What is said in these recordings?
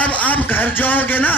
जब आप घर जाओगे ना,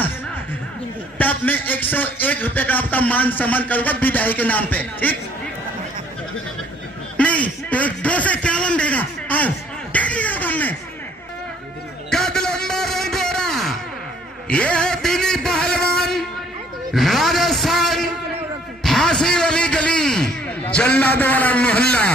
तब मैं 101 रुपए का आपका मान सम्मान करूँगा विदाई के नाम पे, ठीक? नहीं एक दो से इक्यावन देगा। आओ कद लंबा रंग गोरा। ये है बीनी पहलवान, राजस्थान, फांसी वाली गली जल्लाद वाला मोहल्ला।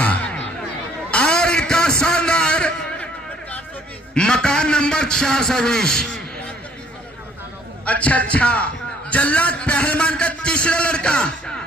और इनका शानदार मकान नंबर चार सौ बीस। अच्छा अच्छा। जल्लाद पहलवान का तीसरा लड़का,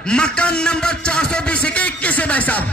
मकान नंबर 420 के इक्कीस है भाई साहब।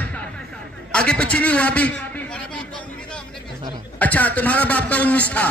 आगे पीछे नहीं हुआ अभी। अच्छा तुम्हारा बाप का उन्नीस था।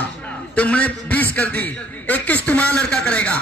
तुमने बीस कर दी। इक्कीस तुम्हारा लड़का करेगा।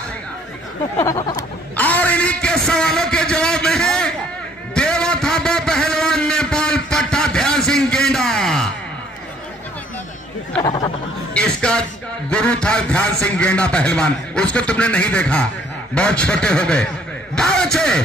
और इन्हीं के सवालों के जवाब में है देवा थापा पहलवान नेपाल पट्टा ध्यान सिंह गेंडा इसका गुरु था ध्यान सिंह गेंडा पहलवान। उसको तुमने नहीं देखा। बहुत छोटे हो गए। बच्चे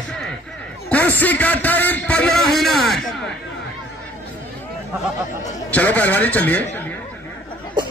कुर्सी का टाइम पंद्रह मिनट। चलो पहलवान जी चलिए।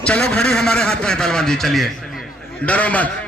चलो घड़ी हमारे हाथ में पहलवान जी, चलिए। डरो मत।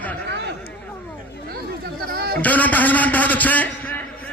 दोनों पहलवान बहुत अच्छे हैं।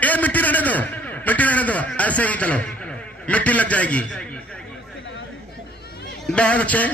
ए, मिट्टी रहने दो। मिट्टी रहने दो। ऐसे ही चलो। मिट्टी लग जाएगी। अच्छे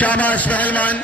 शाबाश पहलवान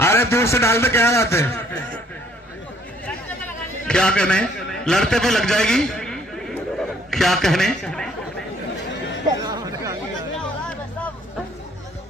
अरे, दूर से डाल दे, क्या बात है? क्या कहने? लड़ते पे लग जाएगी। क्या कहने?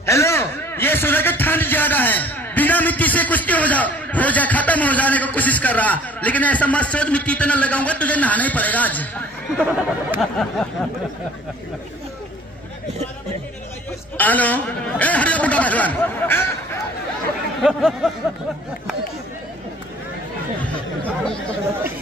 हेलो ये सुबह के ठंड ज़्यादा है। मिट्टी से कुछ हो जा हो जा, खत्म हो जाने की कोशिश कर रहा। लेकिन ऐसा मत सोच, मिट्टी इतना लगाऊँगा, तुझे नहाना ही पड़ेगा आज। हेलो? ए हरिया बुड्ढा पहलवान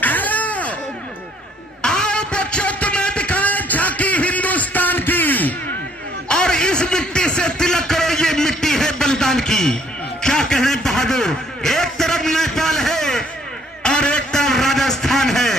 हेलो? तुम्हें दिखाए हिंदुस्तान की। और इस मिट्टी से तिलक करो, ये मिट्टी है की क्या कहें बहादुर एक तरफ़ नेपाल है और एक तरफ़ राजस्थान है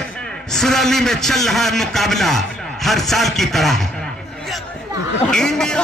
सुरौली में चल रहा है मुकाबला हर साल की तरह इंडिया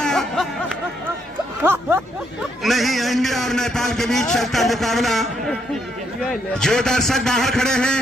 नहीं, इंडिया और नेपाल के बीच चलता मुकाबला। जो दर्शक बाहर खड़े हैं,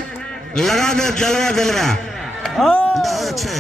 लगा दे जलवा जलवा। अच्छे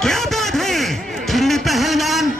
क्या बात है? गिन्नी पहलवान,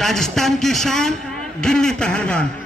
राजस्थान की शान, गिन्नी पहलवान।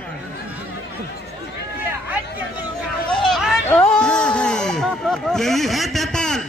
यही है नेपाल।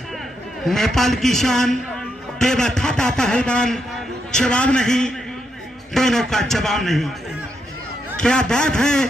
नेपाल की शान, देवा थापा पहलवान, जवाब नहीं, दोनों का जवाब नहीं। क्या बात है?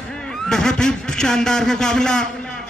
बहुत ही शानदार मुकाबला,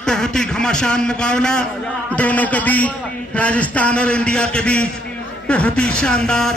बहुत ही घमासान मुकाबला, दोनों के बीच, राजस्थान और इंडिया के बीच, बहुत ही शानदार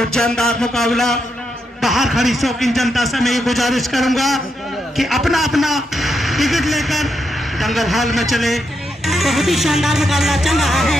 और जानदार मुकाबला। बाहर खड़ी शौकीन जनता से मैं ये गुजारिश करूँगा कि अपना अपना टिकट लेकर दंगल हॉल में चले। बहुत ही शानदार मुकाबला चल रहा है।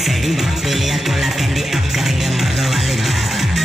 सैडी बहुत पी लिया कोला कैंडी अब करेंगे मर्दों वाली बात।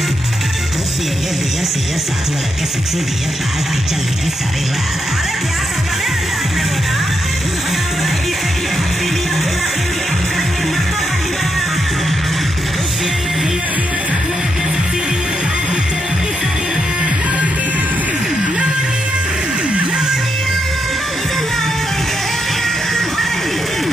खूब पिएँगे बियर सियर साथ में लड़के सेक्सी बियर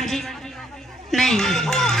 पहलवान जी। नहीं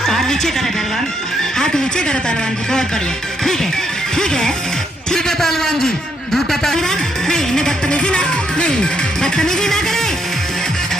हाथ नीचे करे पहलवान। हाथ नीचे करे पहलवान जी बहुत बढ़िया। ठीक है ठीक है। ठीक है पहलवान जी झूठा पहलवान। नहीं इन्हें बदतमीजी ना नहीं बदतमीजी ना करे।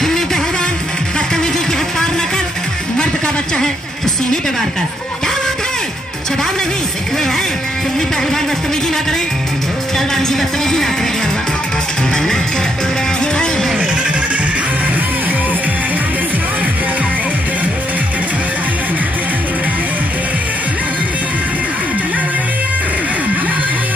हिंदी पहलवान बदतमीजी की हद पार न कर। मर्द का बच्चा है तो सीने पे वार कर। क्या बात है? जवाब नहीं सीखने हैं हिंदी पहलवान बदतमीजी ना करे। पहलवान जी बदतमीजी ना करेंगे ये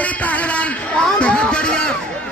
गिल्ली पहलवान। बहुत बढ़िया।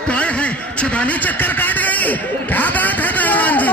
तो है? चुबानी चक्कर काट गई। क्या बात है पहलवान जी?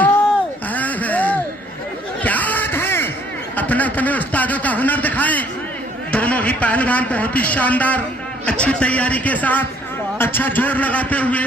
क्या बात है? अपने अपने उस्तादों का हुनर दिखाएँ। दोनों ही पहलवान बहुत ही शानदार अच्छी तैयारी के साथ अच्छा ज़ोर लगाते हुए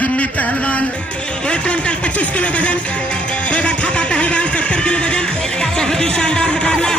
गिन्नी पहलवान। एक क्विंटल पच्चीस किलो वज़न पहलवान सत्तर किलो वज़न। बहुत ही शानदार मुकाबला।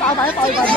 ต่อไปต่อยกัน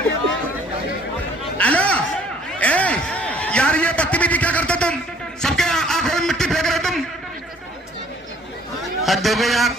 हेलो, ए, यार ये बदतमीजी क्या करते तुम? सबके आँखों में मिट्टी फेंक रहे तुम? गई यार।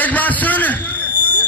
एक बात सुन,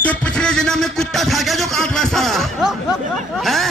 तू पिछले जन्म में कुत्ता था क्या जो काट रहा सारा है?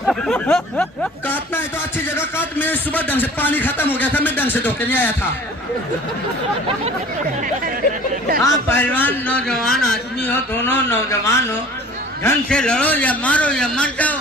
काटना है तो अच्छी जगह काट। मैं सुबह ढंग से पानी खत्म हो गया था मैं ढंग से धोके नहीं आया था। हाँ पहलवान नौजवान आदमी हो दोनों नौजवान हो ढंग से लड़ो या मारो या मर जाओ।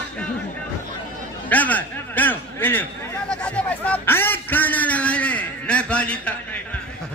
अरे खाना लगा दे नेपाली का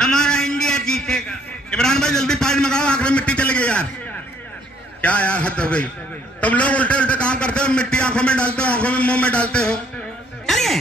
हमारा इंडिया जीतेगा। इमरान भाई जल्दी पानी मंगाओ आखिर मिट्टी चली गई यार। क्या यार हद हो गई? तुम लोग उल्टे उल्टे काम करते हो मिट्टी आँखों में डालते हो आँखों में मुँह में डालते हो। चलिए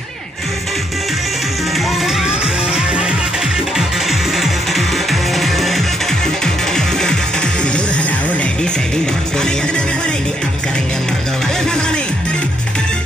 दूर हटाओ डैडी सैडी बहुत पी लिया कोला कैंडी अब करेंगे मर्दों वाले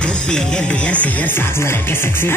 खूब पिएँगे बियर सियर साथ में रहकर सेक्सी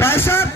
भाई साहब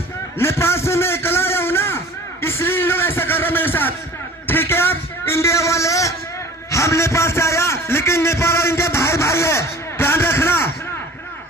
नेपाल से मैं कल आया हूँ ना इसलिए लोग ऐसा कर रहे हैं मेरे साथ ठीक है आप इंडिया वाले हम नेपाल से आया, लेकिन नेपाल और इंडिया भाई भाई है। ध्यान रखना,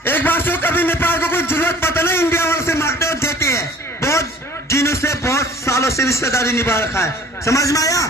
एक बार सो कभी नेपाल को कोई ज़रूरत पता नहीं, इंडिया वालों से मांगते और देते हैं। बहुत दिनों से, बहुत सालों से रिश्तेदारी निभा रखा है। समझ में आया?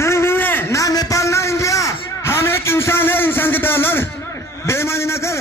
कोई नहीं है, ना नेपाल, ना इंडिया। हम एक इंसान है, इंसान की तरह लड़। बेईमानी ना कर।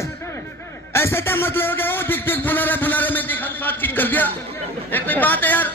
ऐसे क्या मतलब हो गया? वो दिख दिख, बुला रहे बुला रहे, मैं देखा तो चीज़ कर दिया। एक कोई बात है यार?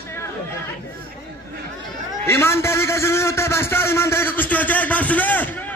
ईमानदारी का ज़रूरी होता है बस्ता ईमानदारी का कुछ तो होता है, एक बात सुनो।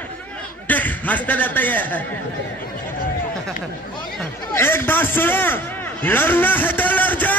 हँसते रहता ही। एक बात सुनो, लड़ना है तो लड़ जा,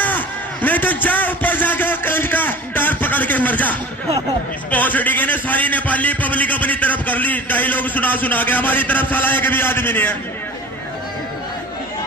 नहीं तो जा ऊपर जाके करंट का डार पकड़ के मर जा। पहुंचड़ी के ने सारी नेपाली पब्लिक अपनी तरफ़ कर ली। कई लोग सुना सुना के हमारी तरफ़ साला एक भी आदमी नहीं है।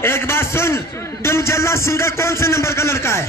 एक बात सुन तुम जल्ला सिंह का कौन से नंबर का लड़का है?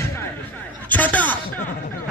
छोटा।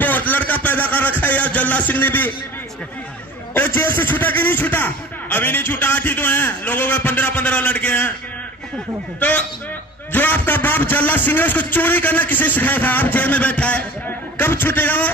बहुत लड़का पैदा कर रखा है यार, जल्ला सिंह ने भी। वो जेल से छूटा कि नहीं छूटा? अभी नहीं छूटा, आठी तो है। लोगों के पंद्रह पंद्रह लड़के हैं। तो जो आपका बाप जल्ला सिंह है, उसको चोरी करना किसे सिखाया था? आप जेल में बैठा है। कब छूटेगा वो?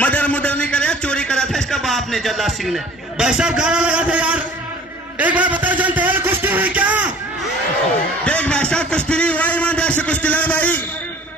मदर मुदर नहीं करे, चोरी करा था इसका बाप ने, जल्ला सिंह ने। भाई साहब, गाना लगा था यार। एक बार बताओ, जानते हो कुश्ती हुई क्या? देख भाई साहब, कुश्ती नहीं हुआ, ईमानदार से कुश्ती लगा भाई।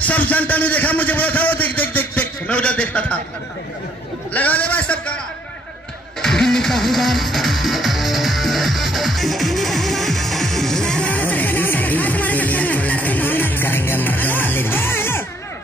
सब जनता ने देखा, मुझे बोला था, वो देख देख देख देख। मैं उधर देखता था। लगा दे भाई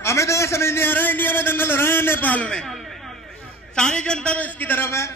हमें तो ये समझ नहीं आ रहा इंडिया में दंगल हो रहा है नेपाल में। सारी जनता तो इसकी तरफ़ है।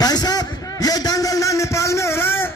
भाई साहब ये दंगल ना नेपाल में हो रहा है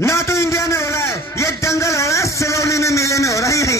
ना तो इंडिया में हो रहा है। ये दंगल हो रहा है सिरौली में मेले में हो रहा है। यही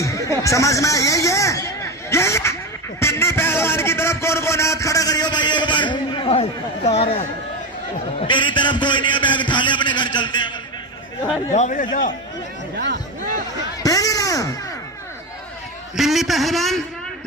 समझ में? यही है यही है। पहलवान की हाथ खड़ा करियो भाई एक बार। मेरी तरफ़ कोई नहीं है बैग उठा ले अपने घर चलते हैं। ना दिल्ली पहलवान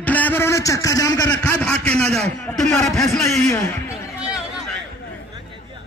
ड्राइवरों ने चक्का जाम कर रखा है भाग के ना जाओ। तुम्हारा फैसला यही हो।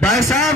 भाई साहब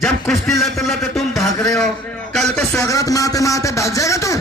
जब कुश्ती लड़ते लड़ते तुम भाग रहे हो कल को स्वागत मारते मारते भाग जाएगा तू?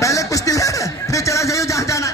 पहले कुश्ती लड़ फिर चला जाइए जहाँ जाना।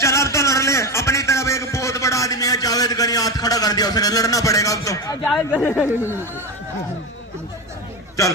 चल अब तो लड़ ले अपनी तरफ़ एक बहुत बड़ा आदमी है जावेद गनी हाथ खड़ा कर दिया उसने। लड़ना पड़ेगा अब तो। चल।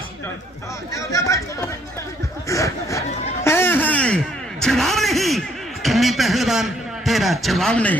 है, है। जवाब नहीं। किन्नी पहलवान तेरा जवाब नहीं।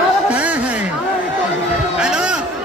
हेलो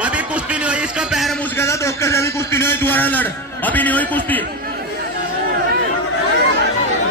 अभी कुश्ती नहीं हुई इसका पैर मूछ गया था तो धोकर अभी कुश्ती नहीं हुई दोबारा लड़। अभी नहीं हुई कुश्ती।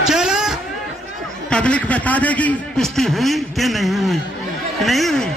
चलो। पब्लिक बता देगी कुश्ती हुई कि नहीं हुई। नहीं हुई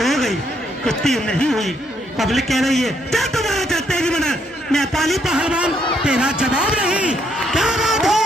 हो गई। कुश्ती नहीं हुई। पब्लिक कह रही है क्या तुम्हारा करते ही बना नेपाली पहलवान तेरा जवाब नहीं। क्या बात है?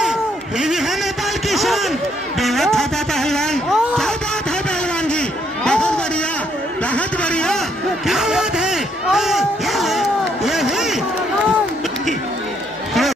यही है नेपाल की शान। बेहद था